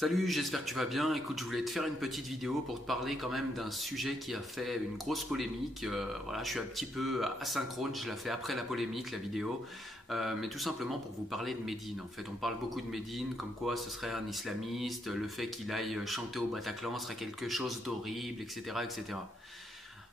Salut, j'espère que tu vas bien. Écoute, je voulais te faire une petite vidéo pour te parler quand même d'un sujet qui a fait une grosse polémique. Euh, voilà, je suis un petit peu asynchrone, je la fais après la polémique, la vidéo. Euh, mais tout simplement pour vous parler de Médine. En fait, on parle beaucoup de Médine, comme quoi ce serait un islamiste, le fait qu'il aille chanter au Bataclan serait quelque chose d'horrible, etc., etc.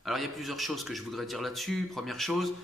Alors, il y a plusieurs choses que je voudrais dire là-dessus. Première chose,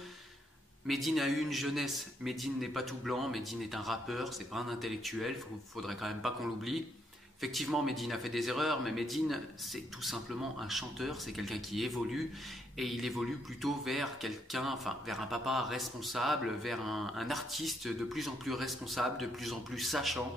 Médine a eu une jeunesse. Médine n'est pas tout blanc. Médine est un rappeur, c'est pas un intellectuel. Faudrait quand même pas qu'on l'oublie. Effectivement, Médine a fait des erreurs, mais Médine, c'est tout simplement un chanteur, c'est quelqu'un qui évolue, et il évolue plutôt vers quelqu'un, enfin, vers un papa responsable, vers un, artiste de plus en plus responsable, de plus en plus sachant.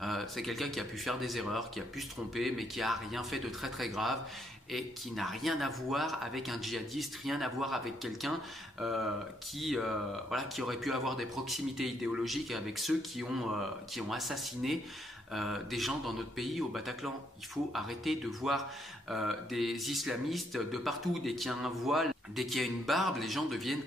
Euh, c'est quelqu'un qui a pu faire des erreurs, qui a pu se tromper, mais qui a rien fait de très très grave et qui n'a rien à voir avec un djihadiste, rien à voir avec quelqu'un euh, qui, euh, voilà, qui aurait pu avoir des proximités idéologiques avec ceux qui ont, qui ont assassiné euh, des gens dans notre pays au Bataclan. Il faut arrêter de voir euh, des islamistes de partout. Dès qu'il y a un voile, dès qu'il y a une barbe, les gens deviennent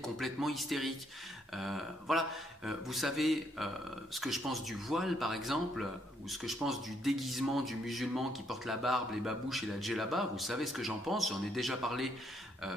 complètement hystériques. Euh, voilà, vous savez ce que je pense du voile par exemple, ou ce que je pense du déguisement du musulman qui porte la barbe, les babouches et la djellaba, vous savez ce que j'en pense, j'en ai déjà parlé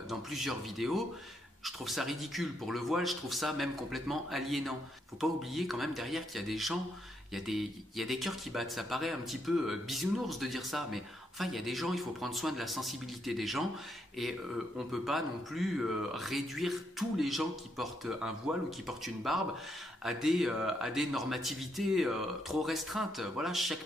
dans plusieurs vidéos. Je trouve ça ridicule pour le voile, je trouve ça même complètement aliénant. Faut pas oublier quand même derrière qu'il y a des gens il y, a des, il y a des cœurs qui battent. Ça paraît un petit peu euh, bisounours de dire ça, mais enfin, il y a des gens, il faut prendre soin de la sensibilité des gens et euh, on ne peut pas non plus euh, réduire tous les gens qui portent un voile ou qui portent une barbe à des, à des normativités trop restreintes. Voilà, chaque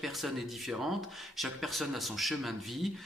personne est différente, chaque personne a son chemin de vie.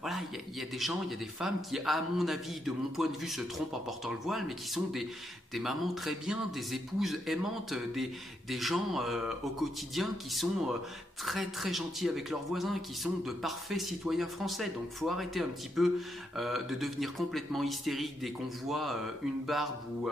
Voilà, il y, a, des gens, il y a des femmes qui, à mon avis, de mon point de vue, se trompent en portant le voile, mais qui sont des, des mamans très bien, des épouses aimantes, des, des gens euh, au quotidien qui sont euh, très très gentils avec leurs voisins, qui sont de parfaits citoyens français. Donc faut arrêter un petit peu euh, de devenir complètement hystérique dès qu'on voit une barbe ou,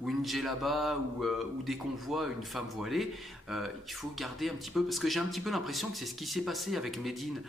ou une djellaba ou, ou dès qu'on voit une femme voilée. il faut garder un petit peu, parce que j'ai un petit peu l'impression que c'est ce qui s'est passé avec Médine.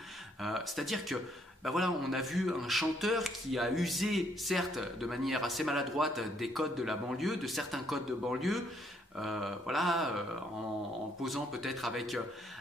C'est-à-dire que ben voilà, on a vu un chanteur qui a usé, certes, de manière assez maladroite, des codes de la banlieue, de certains codes de banlieue, euh, voilà, euh, en, posant peut-être avec,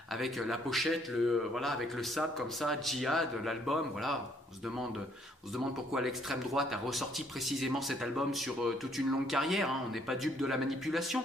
avec la pochette, le, voilà, avec le sable comme ça, Jihad, l'album, voilà. On se, demande, on se demande pourquoi l'extrême droite a ressorti précisément cet album sur euh, toute une longue carrière. Hein. on n'est pas dupe de la manipulation.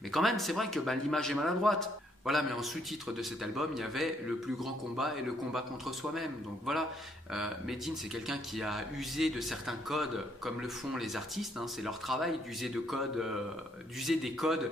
Mais quand même, c'est vrai que ben, l'image est maladroite. Voilà, mais en sous-titre de cet album, il y avait le plus grand combat et le combat contre soi-même. Donc voilà, euh, Medine, c'est quelqu'un qui a usé de certains codes, comme le font les artistes. Hein, c'est leur travail d'user de codes, euh, d'user des codes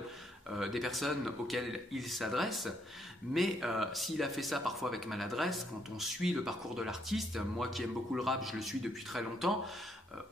euh, des personnes auxquelles ils s'adressent. Mais s'il a fait ça parfois avec maladresse, quand on suit le parcours de l'artiste, moi qui aime beaucoup le rap, je le suis depuis très longtemps.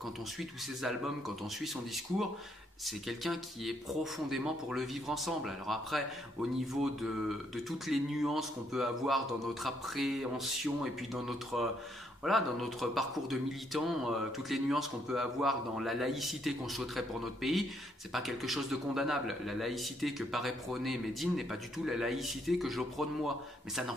quand on suit tous ses albums, quand on suit son discours, c'est quelqu'un qui est profondément pour le vivre ensemble. Alors après, au niveau de, toutes les nuances qu'on peut avoir dans notre appréhension et puis dans notre, voilà, dans notre parcours de militant, euh, toutes les nuances qu'on peut avoir dans la laïcité qu'on souhaiterait pour notre pays, c'est pas quelque chose de condamnable. La laïcité que paraît prôner Médine n'est pas du tout la laïcité que je prône moi. Mais ça n'en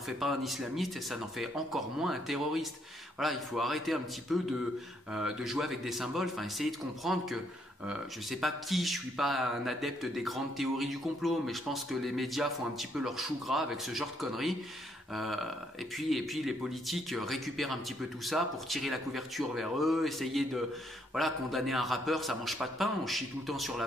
fait pas un islamiste et ça n'en fait encore moins un terroriste. Voilà, il faut arrêter un petit peu de, euh, de jouer avec des symboles, enfin essayer de comprendre que euh, je ne sais pas qui, je suis pas un adepte des grandes théories du complot, mais je pense que les médias font un petit peu leur chou gras avec ce genre de conneries. Euh, et, puis, et puis les politiques récupèrent un petit peu tout ça pour tirer la couverture vers eux, essayer de voilà, condamner un rappeur, ça mange pas de pain, on chie tout le temps sur la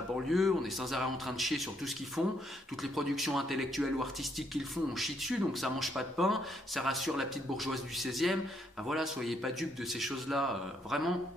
banlieue, on est sans arrêt en train de chier sur tout ce qu'ils font, toutes les productions intellectuelles ou artistiques qu'ils font, on chie dessus, donc ça mange pas de pain, ça rassure la petite bourgeoise du 16e. Ben voilà, soyez pas dupes de ces choses-là, euh, vraiment.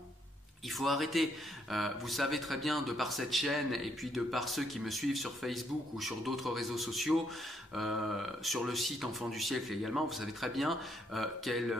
Il faut arrêter. Euh, vous savez très bien, de par cette chaîne et puis de par ceux qui me suivent sur Facebook ou sur d'autres réseaux sociaux, euh, sur le site Enfant du siècle également, vous savez très bien euh, quelle,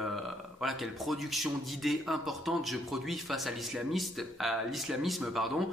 production d'idées importantes je produis face à l'islamisme, pardon,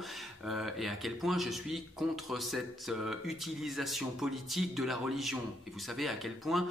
et à quel point je suis contre cette utilisation politique de la religion. Et vous savez à quel point,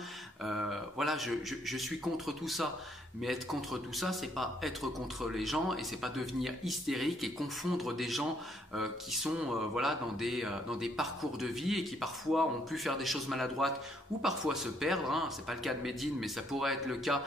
voilà, je suis contre tout ça. Mais être contre tout ça, c'est pas être contre les gens et c'est pas devenir hystérique et confondre des gens euh, qui sont euh, voilà dans des euh, dans des parcours de vie et qui parfois ont pu faire des choses maladroites ou parfois se perdre. Hein. C'est pas le cas de Medine, mais ça pourrait être le cas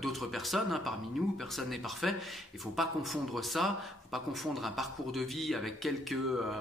d'autres personnes hein, parmi nous. Personne n'est parfait. Il faut pas confondre ça. Faut pas confondre un parcours de vie avec quelques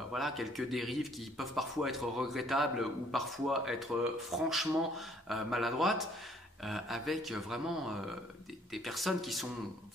voilà quelques dérives qui peuvent parfois être regrettables ou parfois être franchement maladroites. Avec vraiment des, personnes qui sont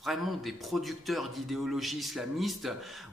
vraiment des producteurs d'idéologie islamiste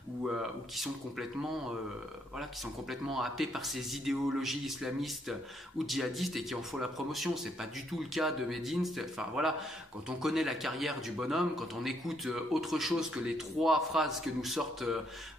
ou, euh, qui sont complètement euh, voilà qui sont complètement happés par ces idéologies islamistes ou djihadistes et qui en font la promotion. C'est pas du tout le cas de Medine. Enfin voilà quand on connaît la carrière du bonhomme quand on écoute euh, autre chose que les trois phrases que nous sortent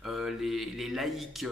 les, les, laïcs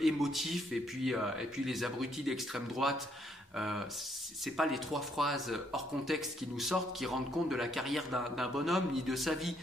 émotifs et puis et puis les abrutis d'extrême droite euh, c'est pas les trois phrases hors contexte qui nous sortent qui rendent compte de la carrière d'un bonhomme ni de sa vie.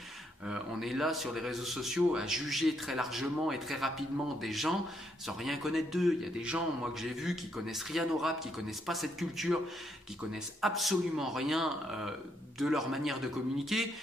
Euh, on est là sur les réseaux sociaux à juger très largement et très rapidement des gens sans rien connaître d'eux. Il y a des gens, moi que j'ai vus, qui connaissent rien au rap, qui connaissent pas cette culture, qui connaissent absolument rien euh, de leur manière de communiquer,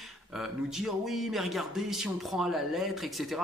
nous dire oui, mais regardez, si on prend à la lettre, etc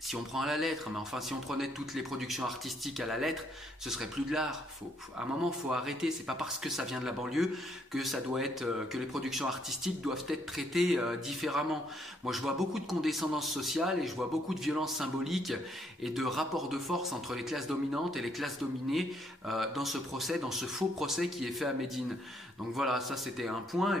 si on prend à la lettre, mais enfin si on prenait toutes les productions artistiques à la lettre, ce serait plus de l'art. À un moment, faut arrêter. C'est pas parce que ça vient de la banlieue que ça doit être euh, que les productions artistiques doivent être traitées euh, différemment. Moi, je vois beaucoup de condescendance sociale et je vois beaucoup de violence symbolique et de rapport de force entre les classes dominantes et les classes dominées euh, dans ce procès, dans ce faux procès qui est fait à Médine. Donc voilà, ça c'était un point. Et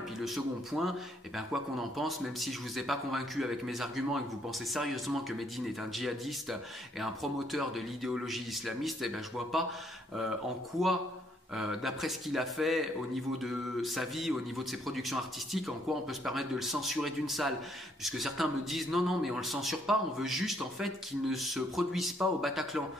puis le second point, eh bien, quoi qu'on en pense, même si je ne vous ai pas convaincu avec mes arguments et que vous pensez sérieusement que Medine est un djihadiste et un promoteur de l'idéologie islamiste, eh bien, je ne vois pas euh, en quoi euh, d'après ce qu'il a fait au niveau de sa vie, au niveau de ses productions artistiques, en quoi on peut se permettre de le censurer d'une salle. Puisque certains me disent non, non, mais on ne le censure pas, on veut juste en fait qu'il ne se produise pas au Bataclan.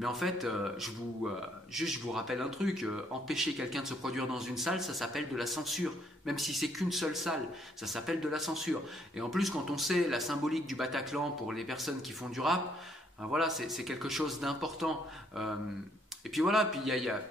Mais en fait, euh, je vous, euh, juste, je vous rappelle un truc, euh, empêcher quelqu'un de se produire dans une salle, ça s'appelle de la censure. Même si c'est qu'une seule salle, ça s'appelle de la censure. Et en plus, quand on sait la symbolique du Bataclan pour les personnes qui font du rap, ben voilà, c'est quelque chose d'important. et puis voilà, puis il y a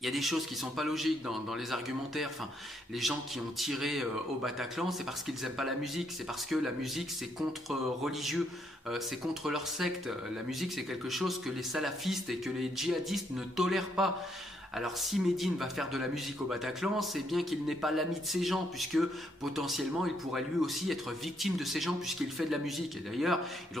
il y a des choses qui sont pas logiques dans, les argumentaires. Enfin, les gens qui ont tiré euh, au Bataclan, c'est parce qu'ils n'aiment pas la musique. C'est parce que la musique, c'est contre religieux. Euh, c'est contre leur secte. La musique, c'est quelque chose que les salafistes et que les djihadistes ne tolèrent pas. Alors si Médine va faire de la musique au Bataclan, c'est bien qu'il n'est pas l'ami de ces gens, puisque potentiellement il pourrait lui aussi être victime de ces gens, puisqu'il fait de la musique. Et d'ailleurs, il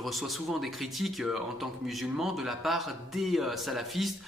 reçoit souvent des critiques euh, en tant que musulman de la part des salafistes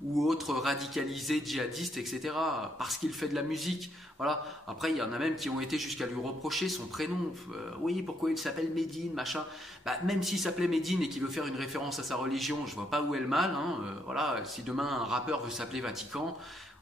ou autres radicalisés, djihadistes, etc. Parce qu'il fait de la musique. Voilà. Après, il y en a même qui ont été jusqu'à lui reprocher son prénom. Euh, oui, pourquoi il s'appelle Médine, machin. Bah, même s'il s'appelait Médine et qu'il veut faire une référence à sa religion, je vois pas où est le mal. Hein. Euh, voilà. Si demain un rappeur veut s'appeler Vatican,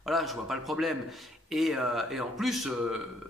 voilà, je vois pas le problème. Et, euh, et en plus,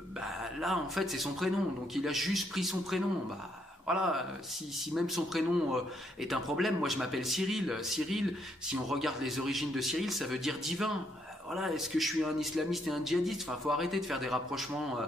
bah, là, en fait, c'est son prénom. Donc, il a juste pris son prénom. Bah, voilà, si, même son prénom euh, est un problème, moi je m'appelle Cyril. Cyril, si on regarde les origines de Cyril, ça veut dire divin. Euh, voilà, est-ce que je suis un islamiste et un djihadiste? Enfin, faut arrêter de faire des rapprochements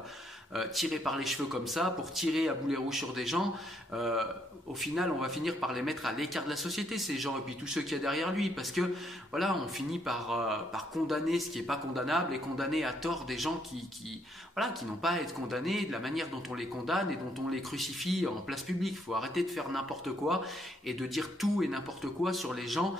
euh, euh, tirer par les cheveux comme ça, pour tirer à boulet rouge sur des gens, euh, au final, on va finir par les mettre à l'écart de la société, ces gens, et puis tous ceux qui y a derrière lui, parce que, voilà, on finit par, euh, par condamner ce qui n'est pas condamnable et condamner à tort des gens qui, qui voilà, qui n'ont pas à être condamnés de la manière dont on les condamne et dont on les crucifie en place publique. Il faut arrêter de faire n'importe quoi et de dire tout et n'importe quoi sur les gens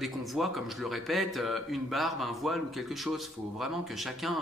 dès qu'on voit, comme je le répète, une barbe, un voile ou quelque chose. Il faut vraiment que chacun,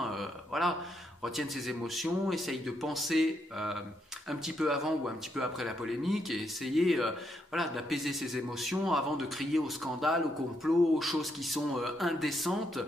voilà, retiennent ses émotions, essaye de penser euh, un petit peu avant ou un petit peu après la polémique et essayer euh, voilà, d'apaiser ses émotions avant de crier au scandale, au complot, aux choses qui sont euh, indécentes.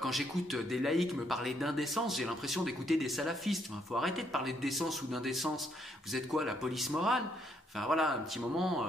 quand j'écoute des laïcs me parler d'indécence, j'ai l'impression d'écouter des salafistes. Il faut arrêter de parler de décence ou d'indécence. Vous êtes quoi, la police morale? Enfin voilà, un petit moment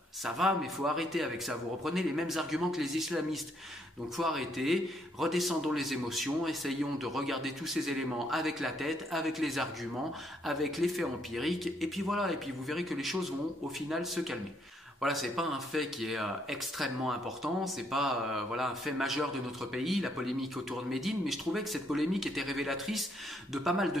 ça va, mais faut arrêter avec ça. Vous reprenez les mêmes arguments que les islamistes. Donc faut arrêter, redescendons les émotions, essayons de regarder tous ces éléments avec la tête, avec les arguments, avec les faits empiriques, et puis voilà, et puis vous verrez que les choses vont au final se calmer. Voilà, c'est pas un fait qui est euh, extrêmement important, c'est pas euh, voilà un fait majeur de notre pays, la polémique autour de Médine, mais je trouvais que cette polémique était révélatrice de pas mal de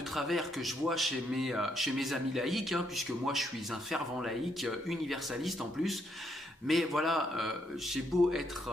travers que je vois chez mes euh, amis laïcs, hein, puisque moi je suis un fervent laïc, universaliste en plus. Mais voilà, euh, j'ai beau être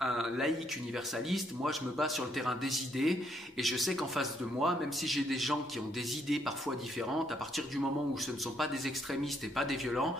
un laïc universaliste, moi je me bats sur le terrain des idées et je sais qu'en face de moi, même si j'ai des gens qui ont des idées parfois différentes, à partir du moment où ce ne sont pas des extrémistes et pas des violents,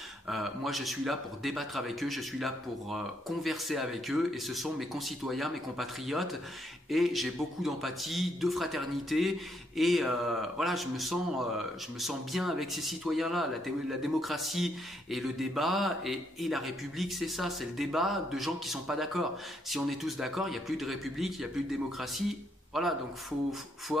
euh, moi, je suis là pour débattre avec eux, je suis là pour euh, converser avec eux, et ce sont mes concitoyens, mes compatriotes, et j'ai beaucoup d'empathie, de fraternité, et euh, voilà, je me sens, je me sens bien avec ces citoyens-là. La, démocratie et le débat, et, et la République, c'est ça, c'est le débat de gens qui sont pas d'accord. Si on est tous d'accord, il n'y a plus de République, il n'y a plus de démocratie, Voilà, donc faut, faut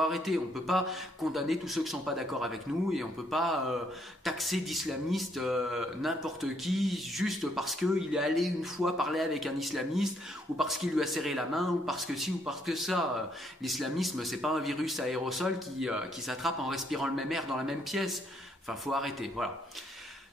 arrêter. On ne peut pas condamner tous ceux qui ne sont pas d'accord avec nous et on ne peut pas euh, taxer d'islamiste euh, n'importe qui juste parce qu'il est allé une fois parler avec un islamiste ou parce qu'il lui a serré la main ou parce que si ou parce que ça. L'islamisme, c'est pas un virus aérosol qui, euh, qui s'attrape en respirant le même air dans la même pièce. Enfin, faut arrêter. Voilà.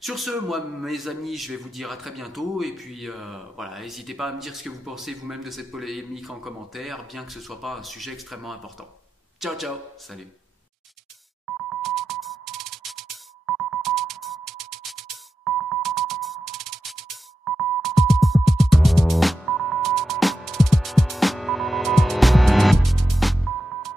Sur ce, moi, mes amis, je vais vous dire à très bientôt. Et puis, euh, voilà, n'hésitez pas à me dire ce que vous pensez vous-même de cette polémique en commentaire, bien que ce ne soit pas un sujet extrêmement important. Ciao, ciao, salut.